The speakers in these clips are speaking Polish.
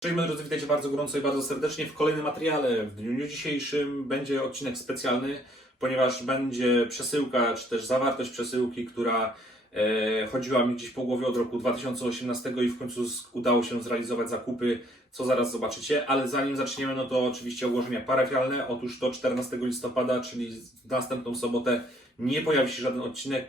Cześć moi drodzy, witajcie bardzo gorąco i bardzo serdecznie w kolejnym materiale. W dniu dzisiejszym będzie odcinek specjalny, ponieważ będzie przesyłka, czy też zawartość przesyłki, która e, chodziła mi gdzieś po głowie od roku 2018 i w końcu udało się zrealizować zakupy, co zaraz zobaczycie. Ale zanim zaczniemy, no to oczywiście ogłoszenia parafialne. Otóż do 14 listopada, czyli w następną sobotę, nie pojawi się żaden odcinek,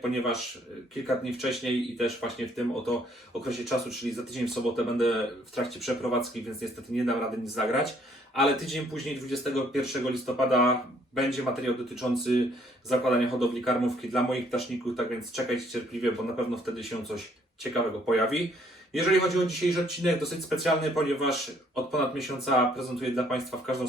ponieważ e, kilka dni wcześniej i też właśnie w tym oto okresie czasu, czyli za tydzień w sobotę będę w trakcie przeprowadzki, więc niestety nie dam rady nic zagrać. Ale tydzień później, 21 listopada, będzie materiał dotyczący zakładania hodowli karmówki dla moich ptaszników, tak więc czekajcie cierpliwie, bo na pewno wtedy się coś ciekawego pojawi. Jeżeli chodzi o dzisiejszy odcinek, dosyć specjalny, ponieważ od ponad miesiąca prezentuję dla Państwa w każdą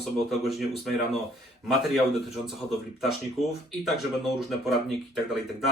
sobotę o godzinie 8 rano materiały dotyczące hodowli ptaszników i także będą różne poradniki itd., itd.,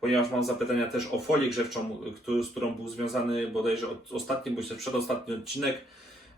ponieważ mam zapytania też o folię grzewczą, z którą był związany bodajże od, ostatni, bądź też przedostatni odcinek.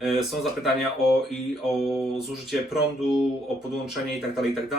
E, Są zapytania o, i o zużycie prądu, o podłączenie itd., itd.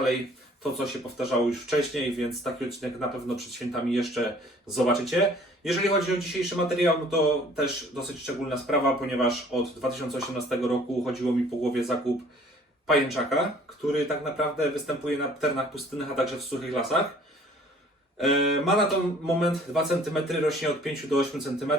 To, co się powtarzało już wcześniej, więc taki odcinek na pewno przed świętami jeszcze zobaczycie. Jeżeli chodzi o dzisiejszy materiał, no to też dosyć szczególna sprawa, ponieważ od 2018 roku chodziło mi po głowie zakup pajęczaka, który tak naprawdę występuje na ternach pustynnych, a także w suchych lasach. E, Ma na ten moment 2 cm, rośnie od 5 do 8 cm.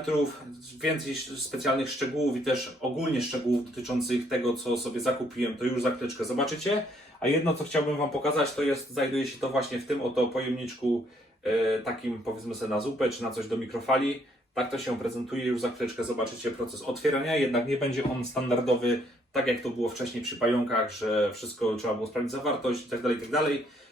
Więcej specjalnych szczegółów i też ogólnie szczegółów dotyczących tego, co sobie zakupiłem, to już za chwileczkę zobaczycie. A jedno, co chciałbym Wam pokazać, to jest, znajduje się to właśnie w tym oto pojemniczku e, takim powiedzmy sobie na zupę, czy na coś do mikrofali. Tak to się prezentuje, już za chwileczkę zobaczycie proces otwierania, jednak nie będzie on standardowy, tak jak to było wcześniej przy pająkach, że wszystko trzeba było sprawdzić zawartość itd., itd.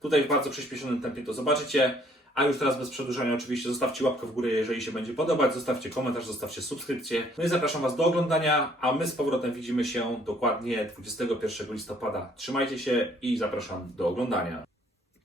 Tutaj w bardzo przyspieszonym tempie to zobaczycie. A już teraz bez przedłużania oczywiście zostawcie łapkę w górę, jeżeli się będzie podobać, zostawcie komentarz, zostawcie subskrypcję. No i zapraszam Was do oglądania, a my z powrotem widzimy się dokładnie 21 listopada. Trzymajcie się i zapraszam do oglądania.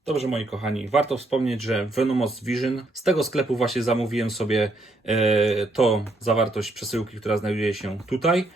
Dobrze, moi kochani, warto wspomnieć, że Venomous Vision z tego sklepu właśnie zamówiłem sobie e, to zawartość przesyłki, która znajduje się tutaj.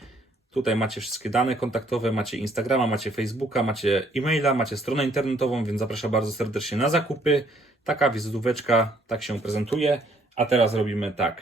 Tutaj macie wszystkie dane kontaktowe, macie Instagrama, macie Facebooka, macie e-maila, macie stronę internetową, więc zapraszam bardzo serdecznie na zakupy. Taka wizytóweczka, tak się prezentuje. A teraz robimy tak.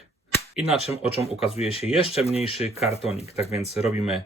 I na czym oczom ukazuje się jeszcze mniejszy kartonik. Tak więc robimy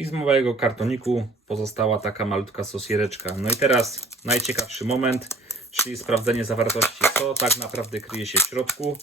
i z małego kartoniku pozostała taka malutka sosiereczka. No i teraz najciekawszy moment, czyli sprawdzenie zawartości, co tak naprawdę kryje się w środku.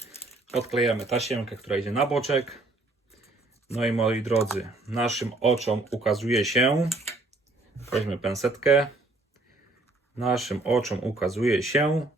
Odklejamy tasiemkę, która idzie na boczek. No i moi drodzy, naszym oczom ukazuje się, weźmy pensetkę, naszym oczom ukazuje się,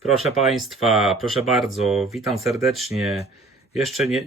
proszę Państwa, proszę bardzo, witam serdecznie. Jeszcze nie,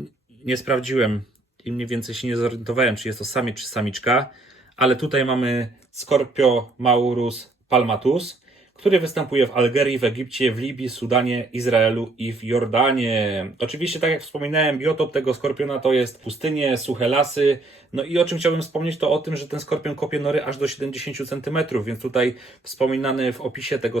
nie sprawdziłem i mniej więcej się nie zorientowałem, czy jest to samiec czy samiczka, ale tutaj mamy Scorpio Maurus palmatus, który występuje w Algerii, w Egipcie, w Libii, Sudanie, Izraelu i w Jordanie. Oczywiście, tak jak wspominałem, biotop tego skorpiona to jest pustynie, suche lasy. No i o czym chciałbym wspomnieć, to o tym, że ten skorpion kopie nory aż do 70 cm, więc tutaj wspominany w opisie tego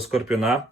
skorpiona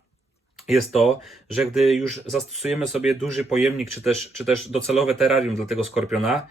jest to, że gdy już zastosujemy sobie duży pojemnik, czy też, czy też docelowe terrarium dla tego skorpiona,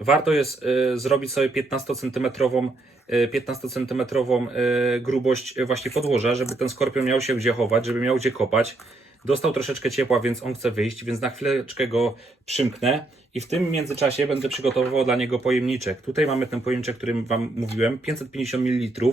warto jest y, zrobić sobie 15-centymetrową 15-centymetrową y, grubość y, właśnie podłoża, żeby ten skorpion miał się gdzie chować, żeby miał gdzie kopać. Dostał troszeczkę ciepła, więc on chce wyjść, więc na chwileczkę go przymknę i w tym międzyczasie będę przygotowywał dla niego pojemniczek. Tutaj mamy ten pojemniczek, którym Wam mówiłem, 550 ml,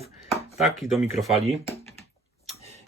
taki do mikrofali.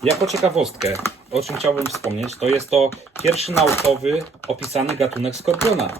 Jako ciekawostkę, o czym chciałbym wspomnieć, to jest to pierwszy naukowy opisany gatunek skorpiona.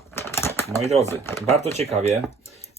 Moi drodzy, bardzo ciekawie.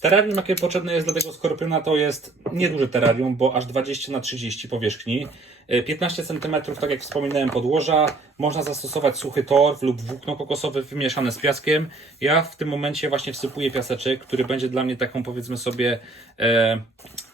Terrarium, jakie potrzebne jest dla tego skorpiona, to jest nieduże terrarium, bo aż 20 na 30 powierzchni. E, 15 cm, tak jak wspominałem, podłoża. Można zastosować suchy torf lub włókno kokosowe wymieszane z piaskiem. Ja w tym momencie właśnie wsypuję piaseczek, który będzie dla mnie taką, powiedzmy sobie, e,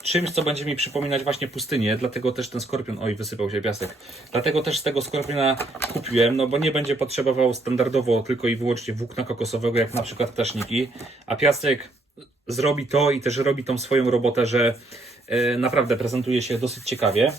czymś, co będzie mi przypominać właśnie pustynię. Dlatego też ten skorpion, oj, wysypał się piasek. Dlatego też z tego skorpiona kupiłem, no bo nie będzie potrzebował standardowo tylko i wyłącznie włókna kokosowego, jak na przykład ptaszniki, a piasek zrobi to i też robi tą swoją robotę, że e, naprawdę prezentuje się dosyć ciekawie.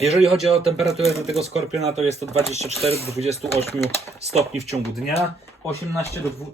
Jeżeli chodzi o temperaturę dla tego skorpiona, to jest to 24 do 28 stopni w ciągu dnia, 18 do 2,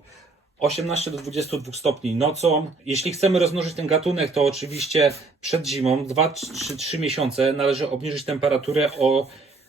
18 do 22 stopni nocą. Jeśli chcemy rozmnożyć ten gatunek, to oczywiście przed zimą, 2-3 miesiące, należy obniżyć temperaturę o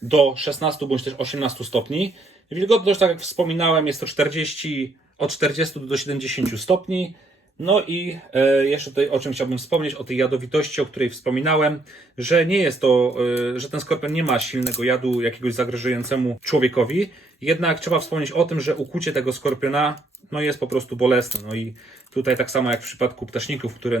do 16 bądź też 18 stopni. Wilgotność, tak jak wspominałem, jest to 40, od 40 do 70 stopni. No i e, jeszcze tutaj o czym chciałbym wspomnieć, o tej jadowitości, o której wspominałem, że nie jest to, e, że ten skorpion nie ma silnego jadu jakiegoś zagrażającemu człowiekowi, jednak trzeba wspomnieć o tym, że ukucie tego skorpiona no jest po prostu bolesne. No i tutaj tak samo jak w przypadku ptaszników, które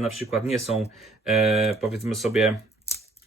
na przykład nie są, e, powiedzmy sobie,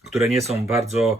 które nie są bardzo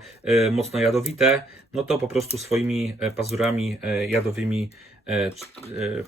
mocno jadowite, no to po prostu swoimi pazurami jadowymi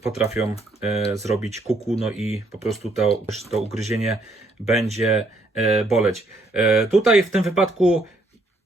potrafią e, zrobić kuku, no i po prostu to, to ugryzienie będzie e, boleć. E, tutaj w tym wypadku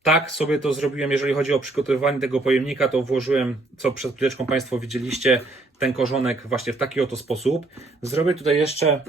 tak sobie to zrobiłem, jeżeli chodzi o przygotowywanie tego pojemnika, to włożyłem, co przed chwileczką Państwo widzieliście, ten korzonek właśnie w taki oto sposób. Zrobię tutaj jeszcze,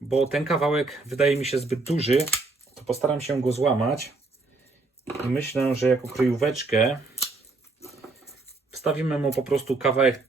bo ten kawałek wydaje mi się zbyt duży, to postaram się go złamać. I myślę, że jako kryjóweczkę wstawimy mu po prostu kawałek,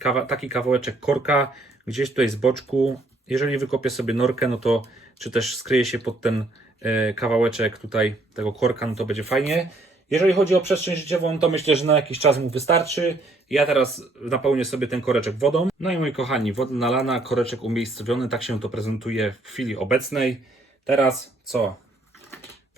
kawa, taki kawałeczek korka gdzieś tutaj z boczku. Jeżeli wykopię sobie norkę, no to czy też skryje się pod ten e, kawałeczek tutaj tego korka, no to będzie fajnie. Jeżeli chodzi o przestrzeń życiową, to myślę, że na jakiś czas mu wystarczy. Ja teraz napełnię sobie ten koreczek wodą. No i moi kochani, woda nalana, koreczek umiejscowiony, tak się to prezentuje w chwili obecnej. Teraz co?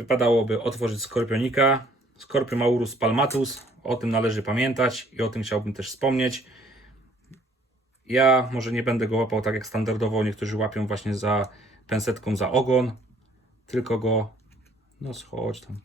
wypadałoby otworzyć skorpionika. Scorpiomaurus palmatus, o tym należy pamiętać i o tym chciałbym też wspomnieć. Ja może nie będę go łapał tak jak standardowo niektórzy łapią właśnie za pensetką za ogon, tylko go, no schodź tam.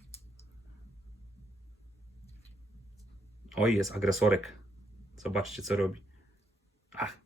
Oj, jest agresorek. Zobaczcie co robi. Ach,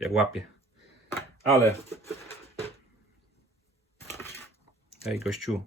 jak łapie. Ale... Ej, gościu,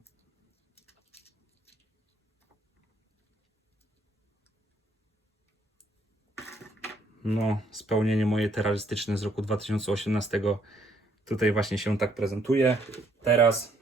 no, spełnienie moje terrorystyczne z roku 2018 tutaj właśnie się tak prezentuje. Teraz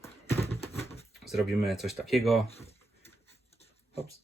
zrobimy coś takiego. Ops.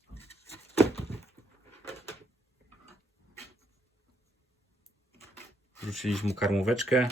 Wrzuciliśmy karmóweczkę.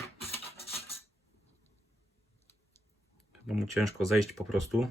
Chyba mu ciężko zejść po prostu.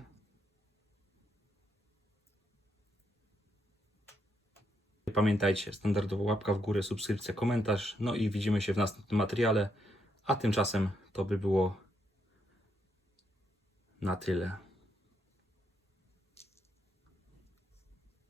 Pamiętajcie, standardowo łapka w górę, subskrypcja, komentarz. No i widzimy się w następnym materiale. A tymczasem to by było na tyle.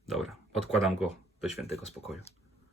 Dobra, odkładam go do świętego spokoju.